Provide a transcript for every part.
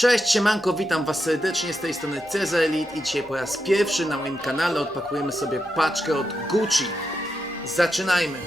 Cześć, siemanko, witam was serdecznie z tej strony Cezar Elite i dzisiaj po raz pierwszy na moim kanale odpakujemy sobie paczkę od Gucci. Zaczynajmy!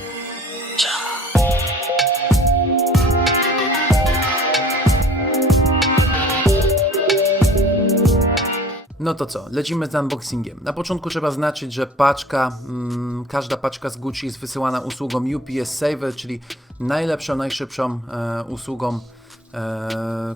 No to co, lecimy z unboxingiem. Na początku trzeba znaczyć, że paczka, mm, każda paczka z Gucci jest wysyłana usługą UPS Saver, czyli najlepszą, najszybszą e, usługą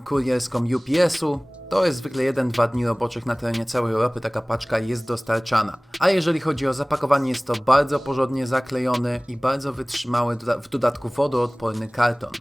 kurierską UPS-u. To jest zwykle 1-2 dni roboczych na terenie całej Europy taka paczka jest dostarczana. A jeżeli chodzi o zapakowanie, jest to bardzo porządnie zaklejony i bardzo wytrzymały, w dodatku wodoodporny karton.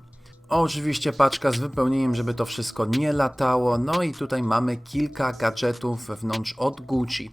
Oczywiście paczka z wypełnieniem, żeby to wszystko nie latało. No i tutaj mamy kilka gadżetów wewnątrz od Gucci.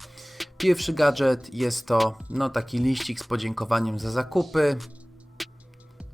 Pierwszy gadżet jest to no taki liścik z podziękowaniem za zakupy.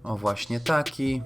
O właśnie taki.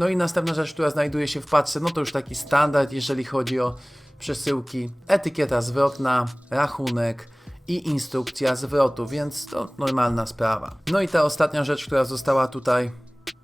No i następna rzecz, która znajduje się w paczce, no to już taki standard, jeżeli chodzi o przesyłki. Etykieta zwrotna, rachunek i instrukcja zwrotu, więc to normalna sprawa. No i ta ostatnia rzecz, która została tutaj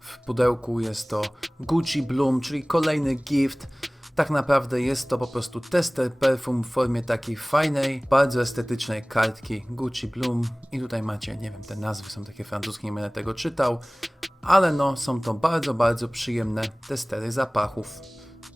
w pudełku jest to Gucci Bloom, czyli kolejny gift. Tak naprawdę jest to po prostu tester perfum w formie takiej fajnej, bardzo estetycznej kartki Gucci Bloom. I tutaj macie, nie wiem, te nazwy są takie francuskie, nie będę tego czytał, ale no, są to bardzo, bardzo przyjemne testery zapachów.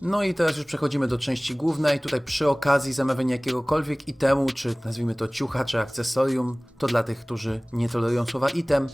No i teraz już przechodzimy do części głównej. Tutaj przy okazji zamawiania jakiegokolwiek itemu, czy nazwijmy to ciucha, czy akcesorium, to dla tych, którzy nie tolerują słowa item.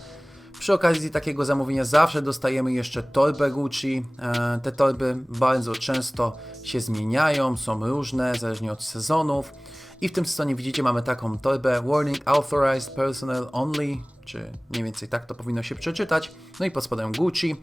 Przy okazji takiego zamówienia zawsze dostajemy jeszcze torbę Gucci. E, Te torby bardzo często się zmieniają, są różne, zależnie od sezonów. I w tym sezonie widzicie, mamy taką torbę Warning Authorized Personnel Only, czy mniej więcej tak to powinno się przeczytać. No i pod spodem Gucci.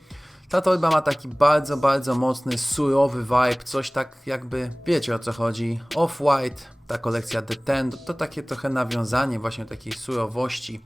Ta torba ma taki bardzo, bardzo mocny, surowy vibe, coś tak jakby, wiecie o co chodzi, Off-White, ta kolekcja The Ten, to, takie trochę nawiązanie właśnie takiej surowości.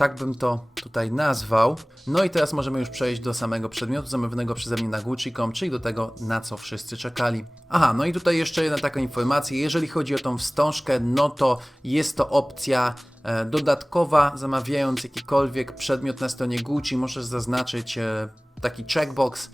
Tak bym to tutaj nazwał. No i teraz możemy już przejść do samego przedmiotu zamówionego przeze mnie na Gucci.com, czyli do tego, na co wszyscy czekali. Aha, no i tutaj jeszcze jedna taka informacja. Jeżeli chodzi o tą wstążkę, no to jest to opcja e, dodatkowa. Zamawiając jakikolwiek przedmiot na stronie Gucci, możesz zaznaczyć e, taki checkbox,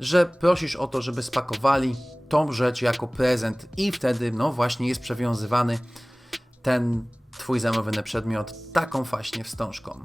że prosisz o to, żeby spakowali tą rzecz jako prezent i wtedy, no właśnie, jest przewiązywany ten Twój zamówiony przedmiot taką właśnie wstążką.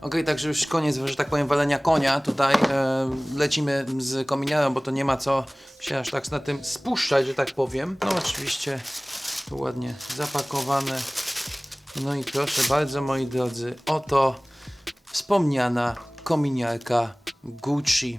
Okej, także już koniec, że tak powiem, walenia konia. Tutaj e, lecimy z kominiarą, bo to nie ma co się aż tak na tym spuszczać, że tak powiem. No oczywiście ładnie zapakowane. No i proszę bardzo, moi drodzy, oto wspomniana kominiarka Gucci.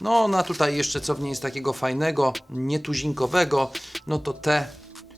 No, ona tutaj jeszcze co w niej jest takiego fajnego, nietuzinkowego, no to te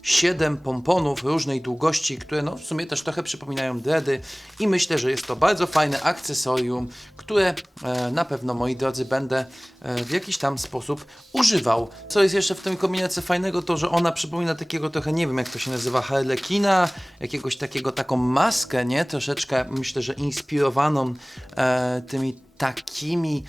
7 pomponów różnej długości, które no w sumie też trochę przypominają dready i myślę, że jest to bardzo fajne akcesorium, które e, na pewno moi drodzy będę e, w jakiś tam sposób używał. Co jest jeszcze w tym kombinacji fajnego, to że ona przypomina takiego trochę, nie wiem jak to się nazywa, harlekina, jakiegoś takiego, taką maskę, nie? Troszeczkę myślę, że inspirowaną e, tymi takimi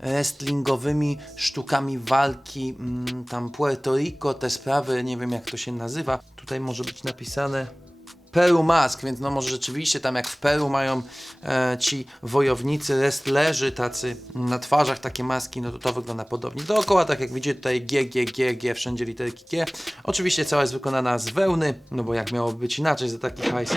wrestlingowymi sztukami walki, mm, tam Puerto Rico, te sprawy, nie wiem jak to się nazywa. Tutaj może być napisane Peru Mask, więc no może rzeczywiście tam jak w Peru mają e, ci wojownicy, wrestlerzy tacy na twarzach takie maski, no to to wygląda podobnie. Dookoła, tak jak widzicie tutaj G, G, G, G, wszędzie literki G. Oczywiście cała jest wykonana z wełny, no bo jak miałoby być inaczej za taki hajs,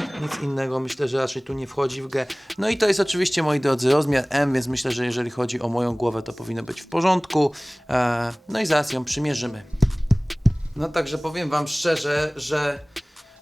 nic innego myślę, że raczej tu nie wchodzi w grę. No i to jest oczywiście, moi drodzy, rozmiar M, więc myślę, że jeżeli chodzi o moją głowę, to powinno być w porządku. E, no i zaraz ją przymierzymy. No także powiem Wam szczerze, że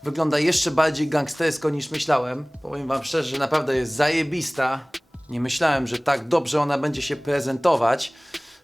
wygląda jeszcze bardziej gangstersko niż myślałem. Powiem Wam szczerze, że naprawdę jest zajebista. Nie myślałem, że tak dobrze ona będzie się prezentować.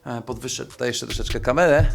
E, Podwyższę tutaj jeszcze troszeczkę kamerę.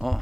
O.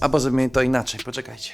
Albo zrobimy to inaczej, poczekajcie.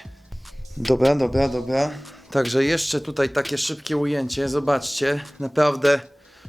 Dobra, dobra, dobra. Także jeszcze tutaj takie szybkie ujęcie. Zobaczcie, naprawdę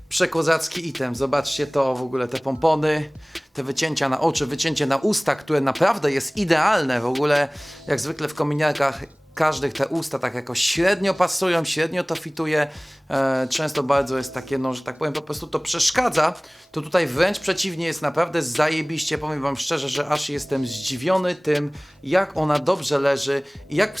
przekozacki item. Zobaczcie to w ogóle, te pompony, te wycięcia na oczy, wycięcie na usta, które naprawdę jest idealne. W ogóle, jak zwykle w kominiarkach, każdych te usta tak jakoś średnio pasują, średnio to fituje. E, często bardzo jest takie, no, że tak powiem, po prostu to przeszkadza. To tutaj wręcz przeciwnie jest naprawdę zajebiście. Powiem wam szczerze, że aż jestem zdziwiony tym, jak ona dobrze leży i jak w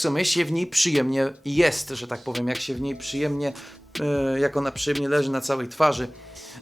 sumie się w niej przyjemnie jest, że tak powiem, jak się w niej przyjemnie, jak ona przyjemnie leży na całej twarzy.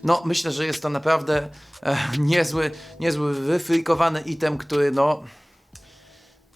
No, myślę, że jest to naprawdę e, niezły, niezły wyfrikowany item, który no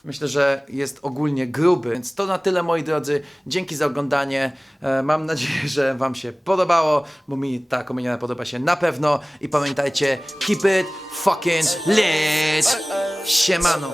Myślę, że jest ogólnie gruby. Więc to na tyle, moi drodzy. Dzięki za oglądanie. E, mam nadzieję, że Wam się podobało, bo mi ta komedia podoba się na pewno. I pamiętajcie, keep it fucking lit. Siemano.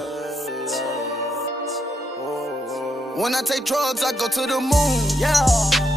When I take drugs, I go to the moon. Yeah,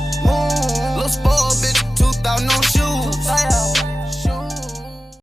was bitch.